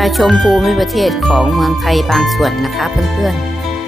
าชมภูมิประเทศของเมืองไทยบางส่วนนะคะเพื่อน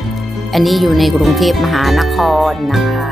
ๆ อันนี้อยู่ในกรุงเทพมหานครนะคะ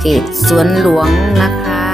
เขตสวนหลวงนะคะ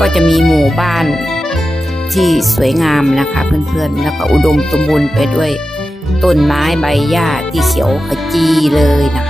ก็จะมีหมู่บ้านที่สวยงามนะคะเพื่อนๆ แล้วก็อุดมสมบูรณ์ไปด้วยต้นไม้ใบหญ้าที่เขียวขจีเลยนะ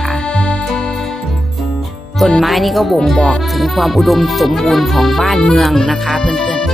คะ ต้นไม้นี่ก็บ่งบอกถึงความอุดมสมบูรณ์ของบ้านเมืองนะคะเพื่อนๆ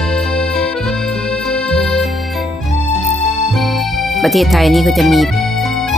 ประเทศไทยนี่ก็จะมี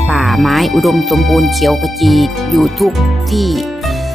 ป่าไม้อุดมสมบูรณ์เขียวขจีอยู่ทุกที่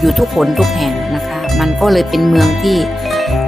อยู่ทุกคนทุกแห่งนะคะ มันก็เลยเป็นเมืองที่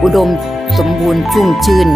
อุดมสมบูรณ์ชุ่มชื่น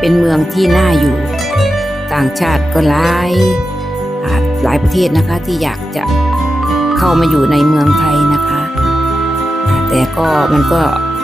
เป็นเมืองที่น่าอยู่ต่างชาติก็หลายหลายประเทศนะคะที่อยากจะ เข้ามาอยู่ในเมืองไทยนะคะ แต่ก็มันก็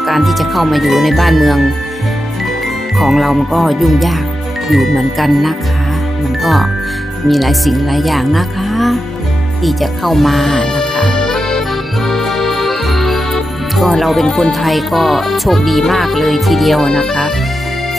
การที่จะเข้ามาอยู่ในบ้านเมืองของเรามันก็ยุ่งยากอยู่เหมือนกันนะคะ มันก็มีหลายสิ่งหลายอย่างนะคะ ที่จะเข้ามานะคะ ก็เราเป็นคนไทยก็โชคดีมากเลยทีเดียวนะคะ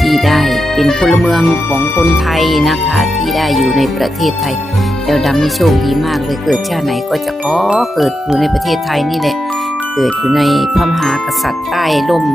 ที่ได้เป็นพลเมืองของคนไทยนะคะที่ได้อยู่ในประเทศไทยเดวดำนี่โชคดีมากเลยเกิดชาติไหนก็จะขอเกิดอยู่ในประเทศไทยนี่แหละ เกิดอยู่ในพระมหากษัตริย์ใต้ร่ม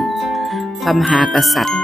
พระมหากษัตริย์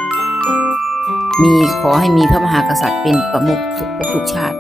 มีขอให้มีพระมหากษัตริย์เป็นประมุขทุกทุกชาติ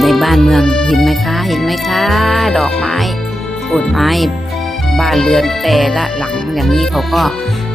ในบ้านเมืองเห็นไหมคะ เห็นไหมคะ ดอกไม้ต้นไม้ บ้านเรือนแต่ละหลังอย่างนี้เขาก็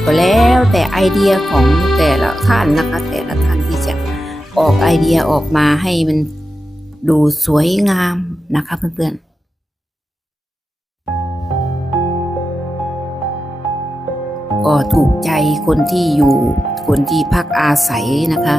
ก็แล้วแต่ไอเดียของแต่ละท่านนะคะ แต่ละท่านที่จะออกไอเดียออกมาให้มันดูสวยงามนะคะเพื่อนๆก็ถูกใจคนที่อยู่คนที่พักอาศัยนะคะ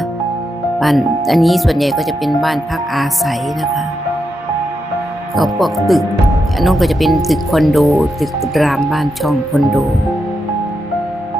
บ้านอันนี้ส่วนใหญ่ก็จะเป็นบ้านพักอาศัยนะคะก็พวกตึก อันนั้นก็จะเป็นตึกคอนโด ตึกรามบ้านช่องคอนโด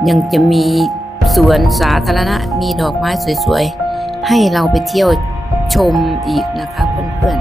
ยังจะมีสวนสาธารณะมีดอกไม้สวยๆ ให้เราไปเที่ยวชมอีกนะคะเพื่อน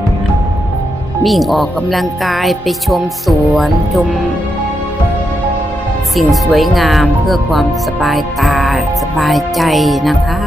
ๆวิ่งออกกำลังกายไปชมสวนชมสิ่งสวยงามเพื่อความสบายตาสบายใจนะคะ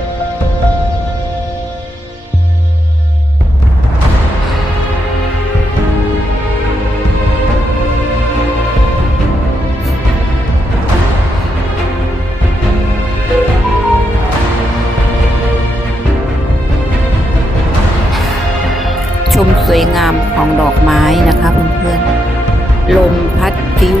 ของดอกไม้นะคะเพื่อนๆลมพัดพลิ้ว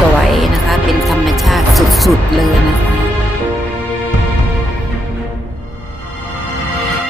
สวยนะคะ เป็นธรรมชาติสุดๆเลยนะคะ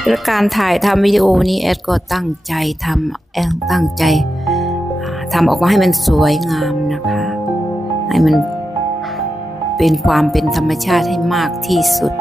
และการถ่ายทำวิดีโอนี้แอดก็ตั้งใจทำแอดตั้งใจทำออกมาให้มันสวยงามนะคะ ให้มันเป็นความเป็นธรรมชาติให้มากที่สุด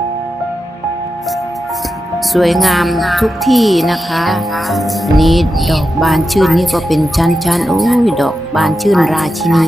สวยงามทุกที่นะคะอันนี้ดอกบานชื่นนี่ก็เป็นชั้นๆโอ้ยดอกบานชื่นราชินี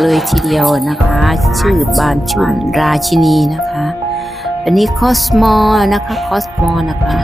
เลยทีเดียวนะคะ ชื่อบานชื่นราชินีนะคะ อันนี้คอสมอนะคะคอสมอนะคะ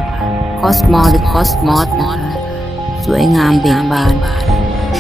คอสมอหรือคอสมอสนะคะสวยงามเบ่งบาน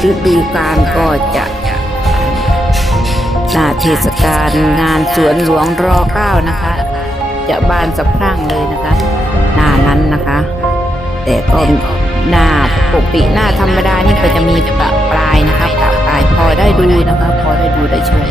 ฤดูกาลก็จะหน้าเทศกาลงานสวนหลวงรอเก้านะคะ จะบานสะพรั่งเลยนะคะ แต่ก็หน้าปกติหน้าธรรมดานี่ก็จะมีประปรายนะคะประปรายพอได้ดูนะคะพอได้ดูได้ชม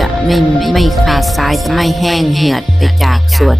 จะไม่ไม่ขาดสายจะไม่แห้งเหือดไปจากสวน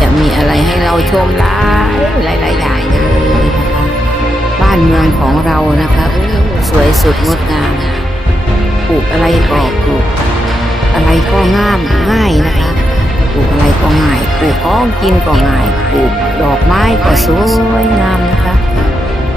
จะมีอะไรให้เราชมหลายหลายอย่างเลยนะคะบ้านเมืองของเรานะคะโอ้สวยสุดงดงามปลูกอะไรก็ปลูกอะไรก็ง่ามง่ายนะคะ ของกินก็ง่ายปลูกดอกไม้ก็สวยงามนะคะ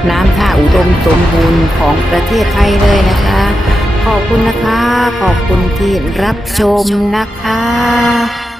น้ำท่าอุดมสมบูรณ์ของประเทศไทยเลยนะคะ ขอบคุณนะคะ ขอบคุณที่รับชมนะคะ